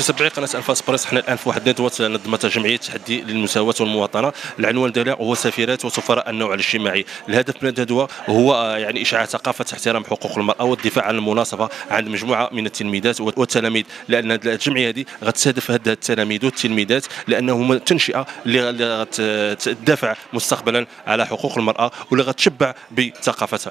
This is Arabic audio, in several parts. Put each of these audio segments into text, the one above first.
متتبعي قناه الفا اسبريس حنا الآن في واحد الندوه نظمتها جمعيه تحدي للمساواة والمواطنة. العنوان ديالها هو سفيرات وسفراء النوع الاجتماعي. الهدف من الندوه هو آه، يعني إشعاع ثقافة احترام حقوق المرأة والدفاع عن المناصفة عند مجموعة من التلميذات والتلاميذ. لأن الجمعية هذه غتستهدف هذه التلاميذ والتلميذات لأنه تنشئة اللي غتدافع مستقبلا على حقوق المرأة واللي غتشبع بثقافة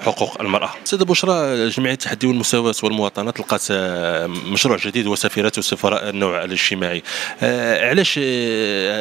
حقوق المرأة. سيدة بشرى جمعية التحدي والمساواة والمواطنة تلقات آه، مشروع جديد هو سفيرات وسفراء النوع الاجتماعي. آه، علاش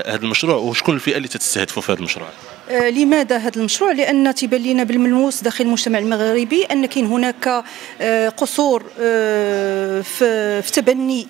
هذا المشروع وشكون الفئة اللي تستهدفوا في هذا المشروع؟ آه، لماذا هذا المشروع لأن تيبان لنا بالملموس داخل المجتمع المغربي أن كاين هناك آه، قصور آه، في تبني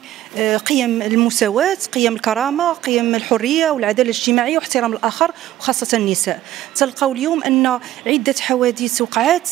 قيم المساواة قيم الكرامة قيم الحرية والعدالة الاجتماعية واحترام الآخر وخاصة النساء تلقاو اليوم أن عدة حوادث وقعات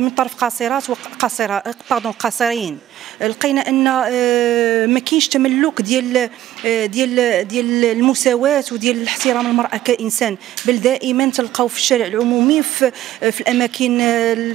من طرف قاصرات وقاصرة قاصرين لقينا أن ما كاينش تملك ديال ديال ديال المساواة وديال احترام المرأة كإنسان بل دائما تلقاو في الشارع العمومي في, في الأماكن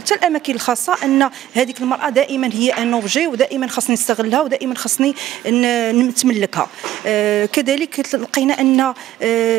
حتى الأماكن الخاصة أن هذيك المرأة دائما هي أن اوبجي ودائما خاصني نستغلها ودائما خاصني نتملكها. آه، كذلك لقينا أن آه،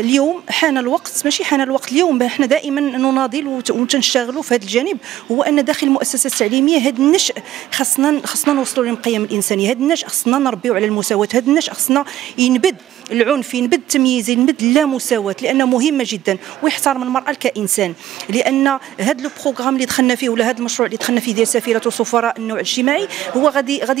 اليوم حان الوقت ماشي حان الوقت اليوم إحنا دائما نناضل وتنشتغلوا في هذا الجانب هو أن داخل المؤسسات التعليمية هذا النشء خاصنا خاصنا نوصلوا للقيم الإنسانية. هذا النشء خاصنا نربيو على المساواة. هذا النشء خاصنا ينبذ العنف ينبذ التمييز ينبذ اللامساواه لانها مهمه جدا ويحترم المرأة كانسان لأن هذا لو بروغرام اللي دخلنا فيه ولا هذا المشروع اللي دخلنا فيه ديال سفيرة وسفراء النوع الاجتماعي هو غادي غادي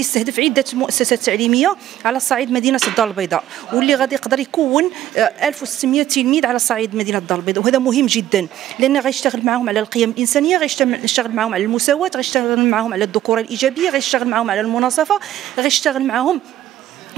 يستهدف عدة مؤسسات تعليمية على صعيد مدينة الدار البيضاء واللي غادي يقدر يكون 1600 تلميذ على صعيد مدينة الدار البيضاء. وهذا مهم جدا لأن غيشتغل معهم على القيم الإنسانية غيشتغل معهم على المساواة غيشتغل معهم على الذكورة الإيجابية غيشتغل معهم على المناصفة غيشتغل معهم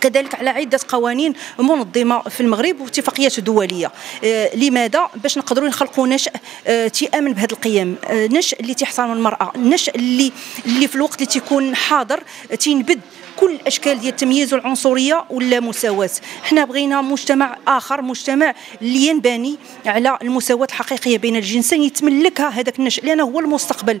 كذلك على عدة قوانين منظمة في المغرب واتفاقيات دولية. آه لماذا؟ باش نقدروا نخلقوا نشء آه تيامن بهذه القيم. آه نشء اللي تحترم المرأة نشء اللي اللي في الوقت اللي تيكون حاضر تينبذ كل الاشكال ديال التمييز والعنصرية ولا مساواة. حنا بغينا مجتمع آخر مجتمع اللي ينبني على المساواة الحقيقية بين الجنسين يتملكها هذاك النشء لأنه هو المستقبل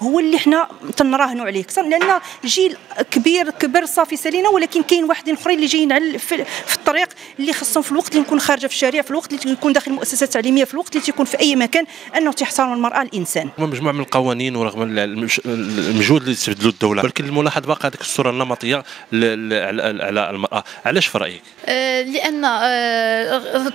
هو اللي حنا تنراهنوا عليه. لأن جيل كبير كبر صافي سالينا ولكن كاين واحدين أخرين اللي جايين في, في الطريق اللي خصهم في الوقت اللي نكون خارجة في الشارع في الوقت اللي يكون داخل المؤسسات التعليميه في الوقت اللي تيكون في أي مكان أنه تحترم المرأة الإنسان. مجموعة من القوانين ورغم المجهود اللي تبذلوا الدولة. ولكن الملاحظ باقي هذيك الصورة النمطية على المرأة. علاش في رأيك؟ آه، لأن آه،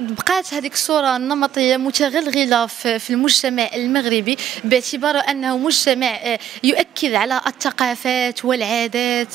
بقات هذيك الصورة النمطية متغلغلة في المجتمع المغربي باعتبار أنه مجتمع آه، يؤكد على الثقافات والعادات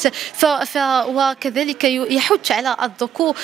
وكذلك يحث على الذكور.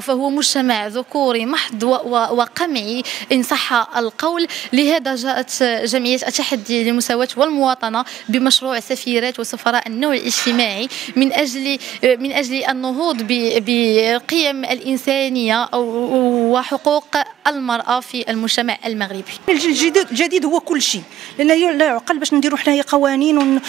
فهو مجتمع ذكوري محض وقمعي إن صح القول. لهذا جاءت جمعية التحدي للمساواة والمواطنة بمشروع سفيرات وسفراء النوع الاجتماعي من أجل من أجل النهوض بقيم الإنسانية وحقوق المرأة في المجتمع المغربي. الجيل الجديد هو كل شيء لأن لا يعقل باش نديروا حنايا قوانين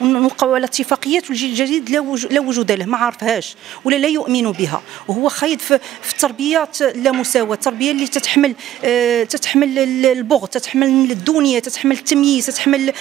ونوقعوا على اتفاقيات والجيل الجديد لا وجود له ما عارفهاش ولا لا يؤمن بها وهو خايض في, في التربية اللامساواه التربية اللي تتحمل آه تتحمل البغض تتحمل الدنيا تتحمل التمييز تتحمل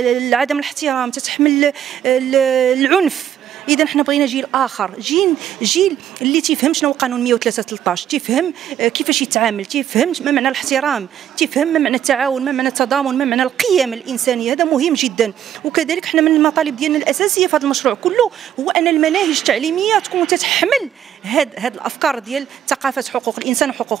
عدم الاحترام تتحمل العنف إذا حنا بغينا جيل آخر. جيل جيل اللي تيفهم شنو قانون 103 13 تيفهم آه، كيفاش يتعامل. تيفهم ما معنى الاحترام. تيفهم ما معنى التعاون. ما معنى التضامن. ما معنى القيم الإنسانية. هذا مهم جدا. وكذلك حنا من المطالب ديالنا الأساسية في هذا المشروع كله هو أن المناهج التعليمية تكون تتحمل هاد هاد الأفكار ديال ثقافة حقوق الإنسان وحقوق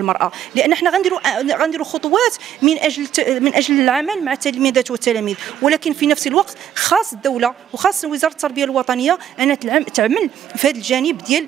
المرأة. لأن حنا غنديروا غنديروا خطوات من أجل من أجل العمل مع التلميذات والتلاميذ. ولكن في نفس الوقت خاص الدولة وخاص وزارة التربية الوطنية ان تعمل في هذا الجانب ديال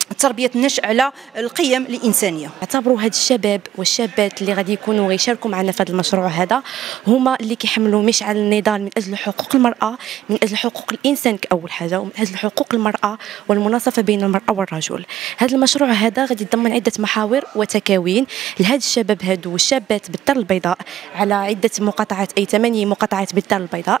تربية النشء على القيم الإنسانية. اعتبروا هاد الشباب والشابات اللي غادي يكونوا غيشاركوا معنا في هذا المشروع هذا هما اللي كيحملوا مشعل النضال من أجل حقوق المرأة من أجل حقوق الإنسان كأول حاجة ومن أجل حقوق المرأة والمناصفة بين المرأة والرجل. هذا المشروع هذا غادي يتضمن عدة محاور وتكاوين لهاد الشباب هادو والشابات بالدار البيضاء على عدة مقاطعات أي ثمانية مقاطعات بالدار البيضاء.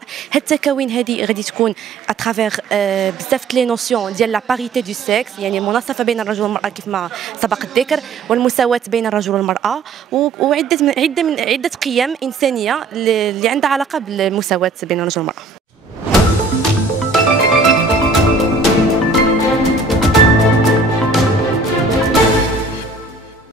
هاد التكاوين هذه غادي تكون à travers آه بزاف les notions ديال la parité de sexe يعني المناصفه المساواة بين الرجل والمرأة كيف ما سبق الذكر والمساواة بين الرجل والمرأة وعدة من عدة من عدة قيم إنسانية اللي عندها علاقة بالمساواة بين الرجل والمرأة.